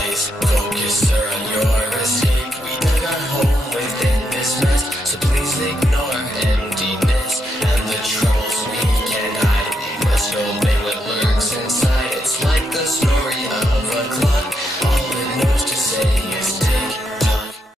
place. Focus, sir, on your escape. We dug our hole within this mess.